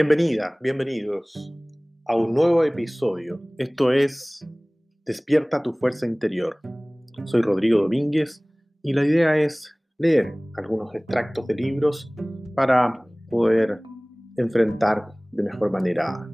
Bienvenida, bienvenidos a un nuevo episodio. Esto es Despierta tu fuerza interior. Soy Rodrigo Domínguez y la idea es leer algunos extractos de libros para poder enfrentar de mejor manera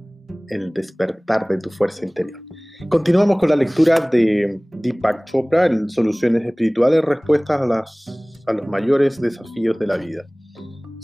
el despertar de tu fuerza interior. Continuamos con la lectura de Deepak Chopra, en Soluciones Espirituales, Respuestas a, las, a los mayores desafíos de la vida.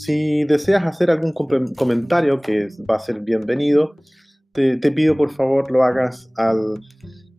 Si deseas hacer algún comentario que va a ser bienvenido, te, pido por favor lo hagas al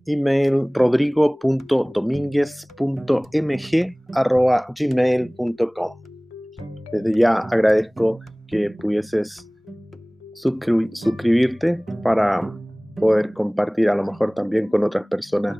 email rodrigo.domínguez.mg.gmail.com. Desde ya agradezco que pudieses suscribirte para poder compartir a lo mejor también con otras personas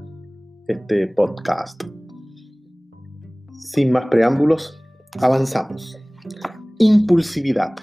este podcast. Sin más preámbulos, avanzamos. Impulsividad.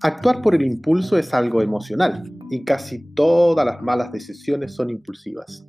Actuar por el impulso es algo emocional y casi todas las malas decisiones son impulsivas.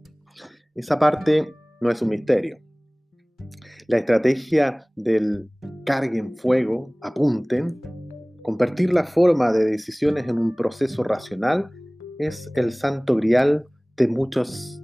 Esa parte no es un misterio. La estrategia del carguen fuego, apunten, convertir la forma de decisiones en un proceso racional es el santo grial de muchos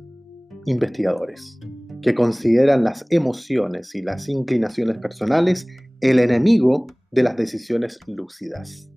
investigadores, que consideran las emociones y las inclinaciones personales el enemigo de las decisiones lúcidas.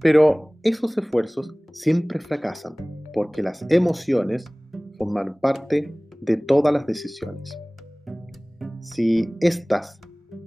Pero esos esfuerzos siempre fracasan porque las emociones forman parte de todas las decisiones. Si estás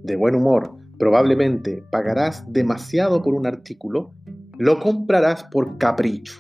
de buen humor, probablemente pagarás demasiado por un artículo, lo comprarás por capricho,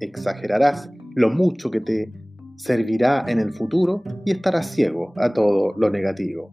exagerarás lo mucho que te servirá en el futuro y estarás ciego a todo lo negativo.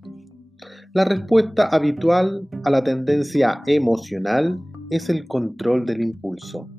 La respuesta habitual a la tendencia emocional es el control del impulso.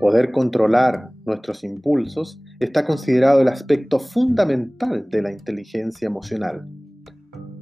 Poder controlar nuestros impulsos está considerado el aspecto fundamental de la inteligencia emocional.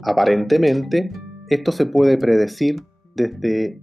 Aparentemente, esto se puede predecir desde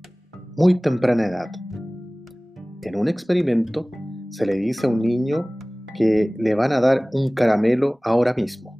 muy temprana edad. En un experimento se le dice a un niño que le van a dar un caramelo ahora mismo,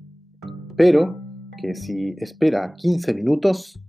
pero que si espera 15 minutos,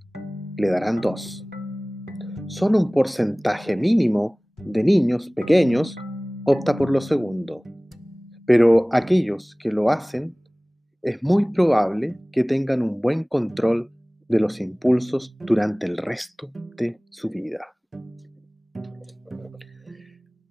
le darán dos. Solo un porcentaje mínimo de niños pequeños opta por lo segundo, pero aquellos que lo hacen es muy probable que tengan un buen control de los impulsos durante el resto de su vida.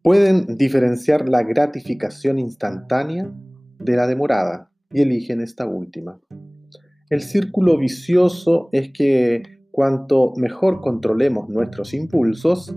Pueden diferenciar la gratificación instantánea de la demorada y eligen esta última. El círculo vicioso es que cuanto mejor controlemos nuestros impulsos,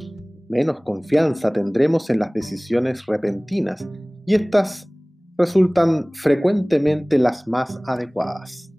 menos confianza tendremos en las decisiones repentinas y estas resultan frecuentemente las más adecuadas.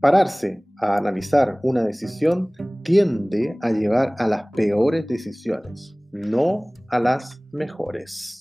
Pararse a analizar una decisión tiende a llevar a las peores decisiones, no a las mejores.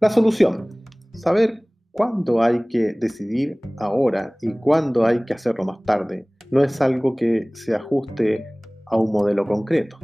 La solución. Saber cuándo hay que decidir ahora y cuándo hay que hacerlo más tarde no es algo que se ajuste a un modelo concreto.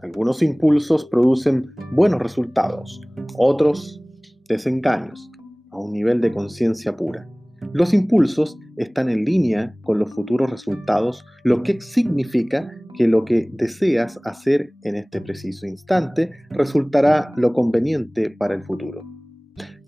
Algunos impulsos producen buenos resultados, otros desengaños, a un nivel de conciencia pura. Los impulsos están en línea con los futuros resultados, lo que significa que lo que deseas hacer en este preciso instante resultará lo conveniente para el futuro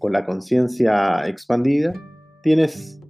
con la conciencia expandida, tienes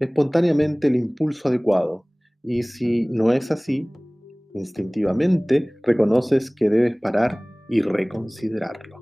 espontáneamente el impulso adecuado. Y si no es así, instintivamente reconoces que debes parar y reconsiderarlo.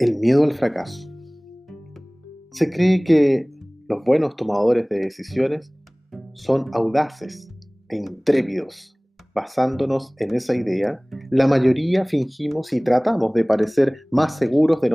El miedo al fracaso. Se cree que los buenos tomadores de decisiones son audaces e intrépidos Basándonos en esa idea, la mayoría fingimos y tratamos de parecer más seguros de,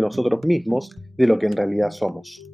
nosotros mismos de lo que en realidad somos.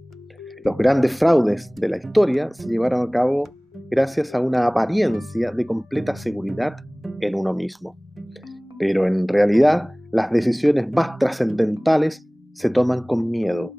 Los grandes fraudes de la historia se llevaron a cabo gracias a una apariencia de completa seguridad en uno mismo. Pero en realidad las decisiones más trascendentales se toman con miedo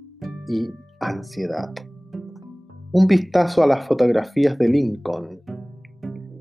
y ansiedad. Un vistazo a las fotografías de Lincoln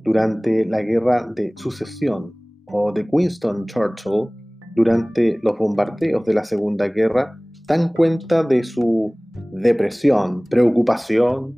durante la guerra de sucesión o de Winston Churchill durante los bombardeos de la Segunda Guerra dan cuenta de su depresión, preocupación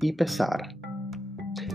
y pesar.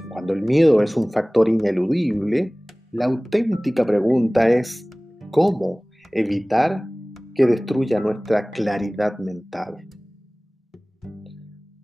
Cuando el miedo es un factor ineludible, La auténtica pregunta es, ¿cómo evitar que destruya nuestra claridad mental?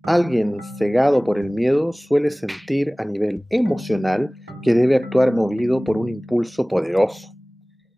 Alguien cegado por el miedo suele sentir a nivel emocional que debe actuar movido por un impulso poderoso,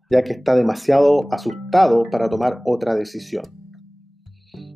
ya que está demasiado asustado para tomar otra decisión.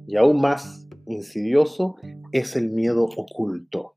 Y aún más insidioso es el miedo oculto,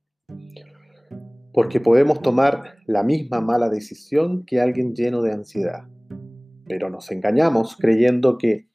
porque podemos tomar la misma mala decisión que alguien lleno de ansiedad, pero nos engañamos creyendo que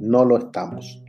no lo estamos.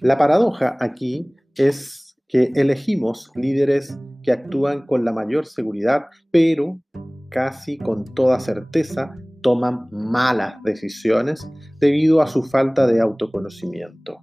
La paradoja aquí es que elegimos líderes que actúan con la mayor seguridad, pero casi con toda certeza toman malas decisiones debido a su falta de autoconocimiento.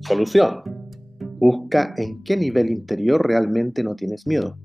Solución. Busca en qué nivel interior realmente no tienes miedo.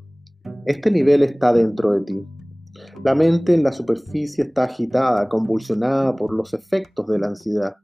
Este nivel está dentro de ti. La mente en la superficie está agitada, convulsionada por los efectos de la ansiedad.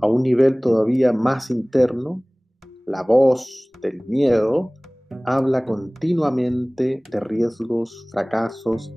A un nivel todavía más interno, la voz del miedo habla continuamente de riesgos, fracasos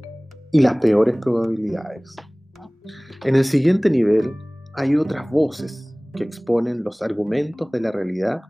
y las peores probabilidades. En el siguiente nivel hay otras voces que exponen los argumentos de la realidad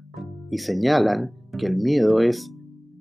y señalan que el miedo es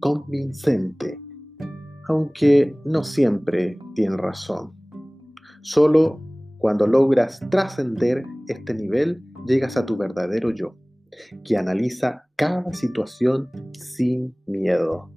convincente, aunque no siempre tiene razón. Solo cuando logras trascender este nivel llegas a tu verdadero yo que analiza cada situación sin miedo.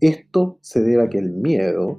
Esto se debe a que el miedo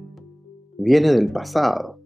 viene del pasado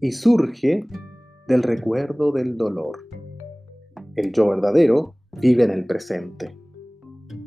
y surge del recuerdo del dolor. El yo verdadero vive en el presente.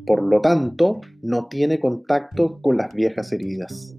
Por lo tanto, no tiene contacto con las viejas heridas.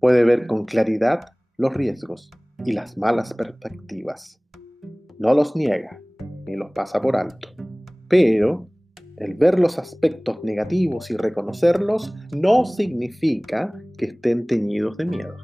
Puede ver con claridad los riesgos y las malas perspectivas. No los niega ni los pasa por alto. Pero el ver los aspectos negativos y reconocerlos no significa que estén teñidos de miedo.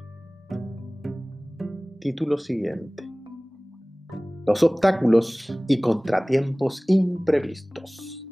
Título siguiente. Los obstáculos y contratiempos imprevistos.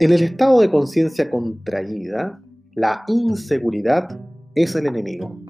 En el estado de conciencia contraída, la inseguridad es el enemigo.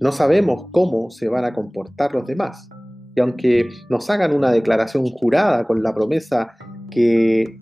No sabemos cómo se van a comportar los demás, y aunque nos hagan una declaración jurada con la promesa que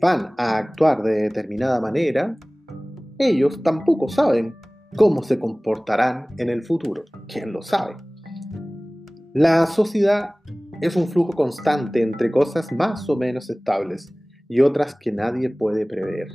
van a actuar de determinada manera, ellos tampoco saben cómo se comportarán en el futuro. ¿Quién lo sabe? La sociedad es un flujo constante entre cosas más o menos estables y otras que nadie puede prever.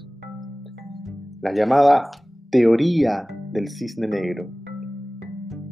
La llamada teoría del cisne negro.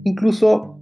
Incluso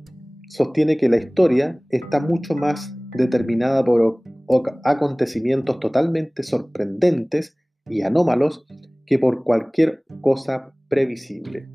sostiene que la historia está mucho más determinada por acontecimientos totalmente sorprendentes y anómalos que por cualquier cosa previsible.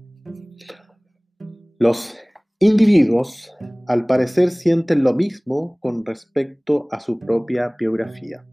Los individuos, al parecer, sienten lo mismo con respecto a su propia biografía.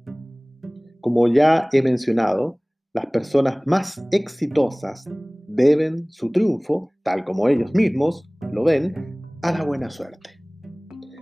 Como ya he mencionado, las personas más exitosas deben su triunfo, tal como ellos mismos lo ven, a la buena suerte.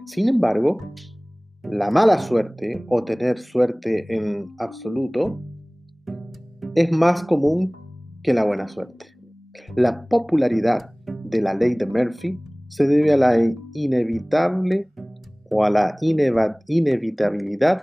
Sin embargo, la mala suerte o tener suerte en absoluto es más común que la buena suerte. La popularidad de la ley de Murphy se debe a la inevitable o a la inevitabilidad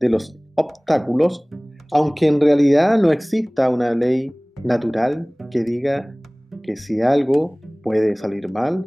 de los obstáculos, aunque en realidad no exista una ley natural que diga que si algo puede salir mal,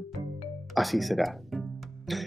así será.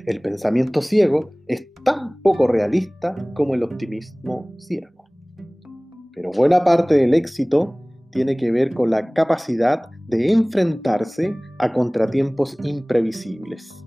El pensamiento ciego es tan poco realista como el optimismo ciego. Pero buena parte del éxito tiene que ver con la capacidad de enfrentarse a contratiempos imprevisibles.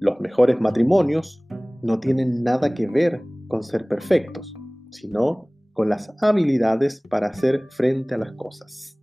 Los mejores matrimonios no tienen nada que ver con ser perfectos, sino con las habilidades para hacer frente a las cosas.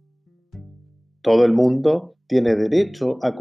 Todo el mundo tiene derecho a,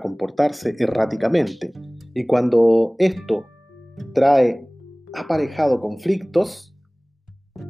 comportarse erráticamente y cuando esto trae aparejado conflictos,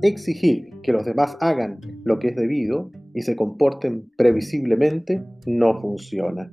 exigir que los demás hagan lo que es debido y se comporten previsiblemente no funciona.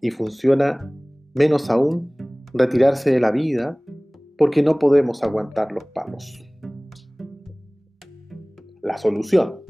Y funciona menos aún retirarse de la vida porque no podemos aguantar los palos. La solución.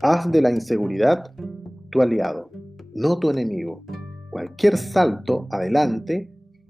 Haz de la inseguridad tu aliado, no tu enemigo. Cualquier salto adelante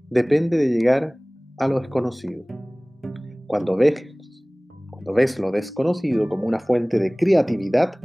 depende de llegar a lo desconocido. Cuando ves, cuando ves lo desconocido como una fuente de creatividad,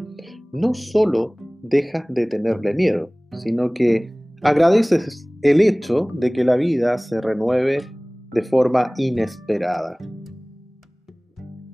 no solo dejas de tenerle miedo, sino que agradeces el hecho de que la vida se renueve de forma inesperada.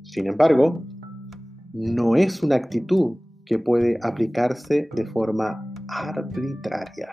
Sin embargo, no es una actitud que puede aplicarse de forma arbitraria.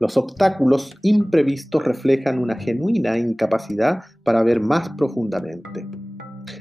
Los obstáculos imprevistos reflejan una genuina incapacidad para ver más profundamente.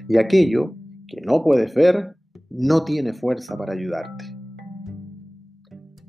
Y aquello que no puedes ver no tiene fuerza para ayudarte.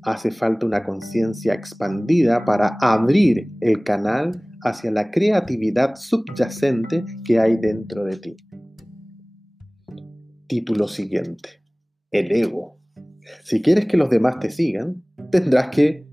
Hace falta una conciencia expandida para abrir el canal hacia la creatividad subyacente que hay dentro de ti. Título siguiente. El ego. Si quieres que los demás te sigan, tendrás que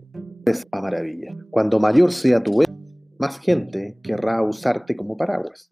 a maravilla. Cuando mayor sea tu ego, más gente querrá usarte como paraguas.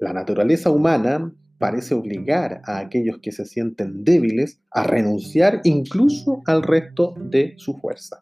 La naturaleza humana parece obligar a aquellos que se sienten débiles a renunciar incluso al resto de su fuerza.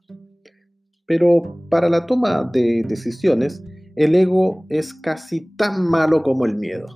Pero para la toma de decisiones, el ego es casi tan malo como el miedo.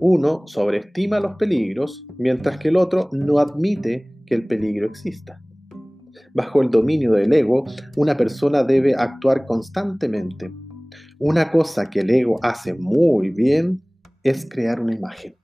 Uno sobreestima los peligros, mientras que el otro no admite que el peligro exista. Bajo el dominio del ego, una persona debe actuar constantemente. Una cosa que el ego hace muy bien es crear una imagen.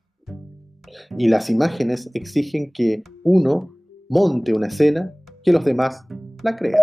Y las imágenes exigen que uno monte una escena que los demás la crean.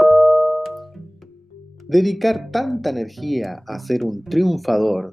Dedicar tanta energía a ser un triunfador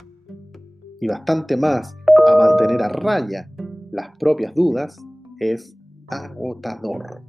y bastante más a mantener a raya las propias dudas es agotador.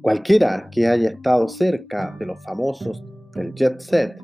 Cualquiera que haya estado cerca de los famosos del jet set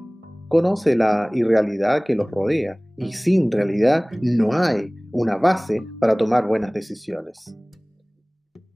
conoce la irrealidad que los rodea y sin realidad no hay una base para tomar buenas decisiones.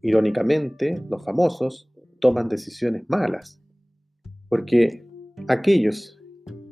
Irónicamente, los famosos toman decisiones malas, porque aquellos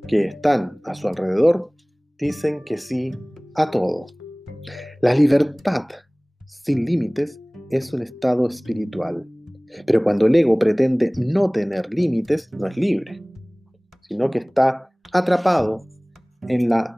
que están a su alrededor dicen que sí a todo. La libertad sin límites es un estado espiritual, pero cuando el ego pretende no tener límites, no es libre, sino que está atrapado en la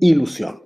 ilusión.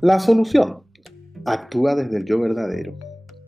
La solución actúa desde el yo verdadero,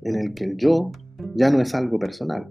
en el que el yo ya no es algo personal.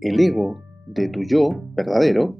El ego de tu yo verdadero,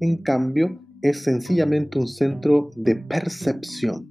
en cambio, es sencillamente un centro de percepción.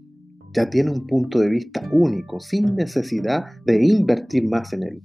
Ya tiene un punto de vista único, sin necesidad de invertir más en él.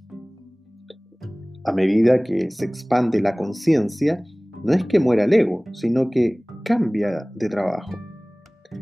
A medida que se expande la conciencia, no es que muera el ego, sino que cambia de trabajo.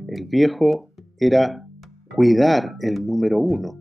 El viejo era cuidar el número uno.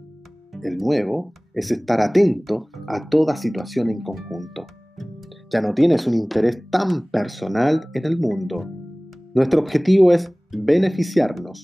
El nuevo es estar atento a toda situación en conjunto. Ya no tienes un interés tan personal en el mundo, nuestro objetivo es beneficiarnos,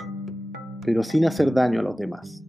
pero sin hacer daño a los demás.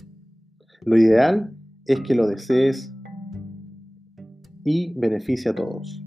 Lo ideal es que lo desees y beneficie a todos.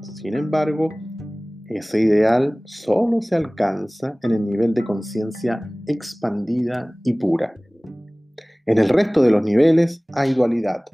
Sin embargo, ese ideal solo se alcanza en el nivel de conciencia expandida y pura. En el resto de los niveles hay dualidad,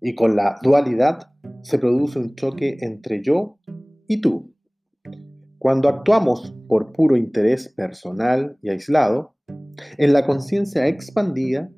y con la dualidad se produce un choque entre yo y tú. Cuando actuamos por puro interés personal y aislado, en la conciencia expandida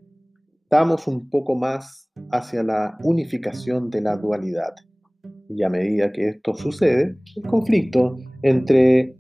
damos un poco más hacia la unificación de la dualidad. Y a medida que esto sucede, el conflicto entre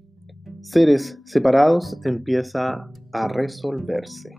seres separados empieza a resolverse.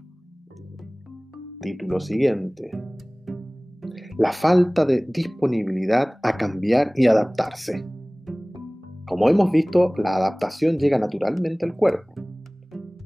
Título siguiente. La falta de disponibilidad a cambiar y adaptarse. Como hemos visto, la adaptación llega naturalmente al cuerpo.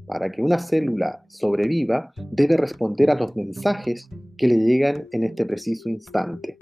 Para que una célula sobreviva, debe responder a los mensajes que le llegan en este preciso instante.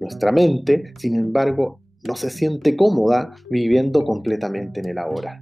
Nuestra mente, sin embargo, no se siente cómoda viviendo completamente en el ahora.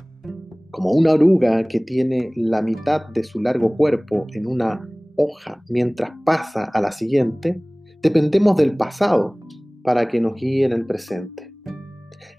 Como una oruga que tiene la mitad de su largo cuerpo en una hoja mientras pasa a la siguiente, dependemos del pasado para que nos guíe en el presente.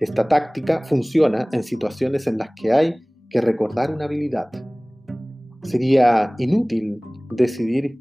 Esta táctica funciona en situaciones en las que hay que recordar una habilidad. Sería inútil decidir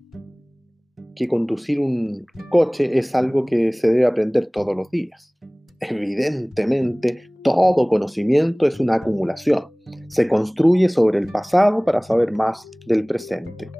que conducir un coche es algo que se debe aprender todos los días. Evidentemente, todo conocimiento es una acumulación. Se construye sobre el pasado para saber más del presente.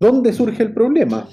¿Dónde surge el problema?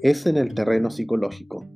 Es en el terreno psicológico.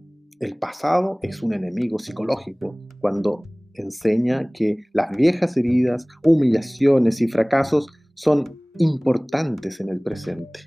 El pasado es un enemigo psicológico cuando enseña que las viejas heridas, humillaciones y fracasos son importantes en el presente.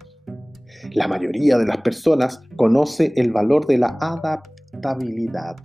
La mayoría de las personas conoce el valor de la adaptabilidad.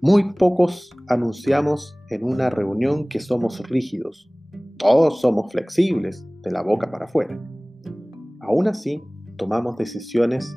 Muy pocos anunciamos en una reunión que somos rígidos. Todos somos flexibles, de la boca para afuera. Aún así, tomamos decisiones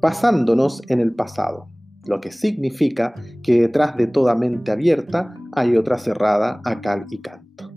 basándonos en el pasado, lo que significa que detrás de toda mente abierta hay otra cerrada a cal y canto.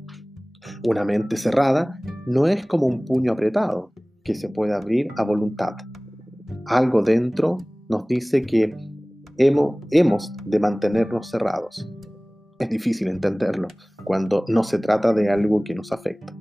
Una mente cerrada no es como un puño apretado que se puede abrir a voluntad. Algo dentro nos dice que hemos, hemos de mantenernos cerrados. Es difícil entenderlo cuando no se trata de algo que nos afecta.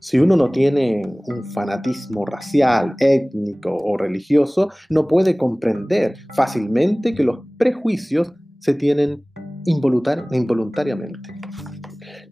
Si uno no tiene un fanatismo racial, étnico o religioso, no puede comprender fácilmente que los prejuicios se tienen involuntariamente.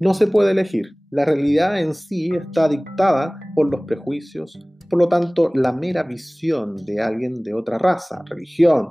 No se puede elegir. La realidad en sí está dictada por los prejuicios. Por lo tanto, la mera visión de alguien de otra raza, religión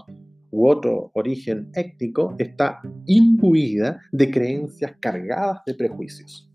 u otro origen étnico está imbuida de creencias cargadas de prejuicios.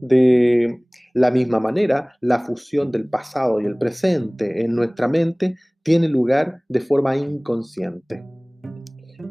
De la misma manera, la fusión del pasado y el presente en nuestra mente tiene lugar de forma inconsciente.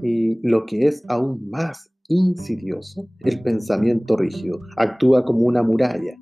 Y lo que es aún más insidioso, el pensamiento rígido actúa como una muralla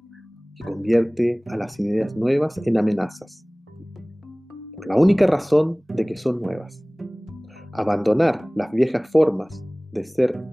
que convierte a las ideas nuevas en amenazas. Por la única razón de que son nuevas. Abandonar las viejas formas de ser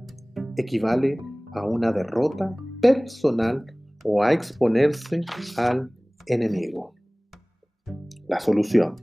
equivale a una derrota personal o a exponerse al enemigo. La solución.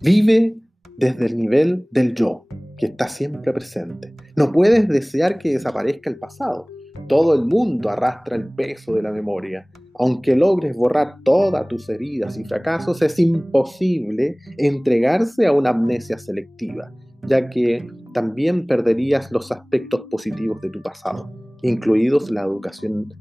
Vive desde el nivel del yo, que está siempre presente. No puedes desear que desaparezca el pasado. Todo el mundo arrastra el peso de la memoria. Aunque logres borrar todas tus heridas y fracasos, es imposible entregarse a una amnesia selectiva, ya que también perderías los aspectos positivos de tu pasado, incluidos la educación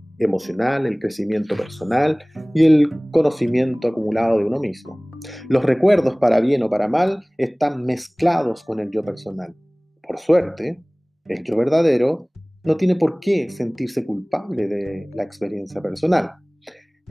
emocional, el crecimiento personal y el conocimiento acumulado de uno mismo. Los recuerdos, para bien o para mal, están mezclados con el yo personal. Por suerte, el yo verdadero no tiene por qué sentirse culpable de la experiencia personal.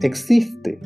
Existe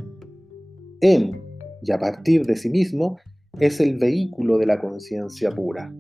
en y a partir de sí mismo es el vehículo de la conciencia pura.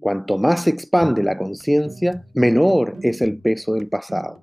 Cuanto más se expande la conciencia, menor es el peso del pasado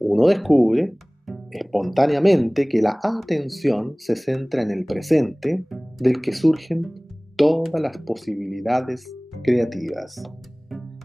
uno descubre espontáneamente que la atención se centra en el presente del que surgen todas las posibilidades creativas.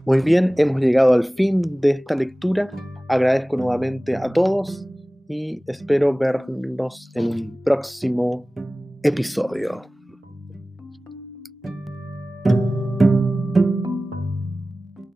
Muy bien, hemos llegado al fin de esta lectura. Agradezco nuevamente a todos y espero vernos en un próximo episodio.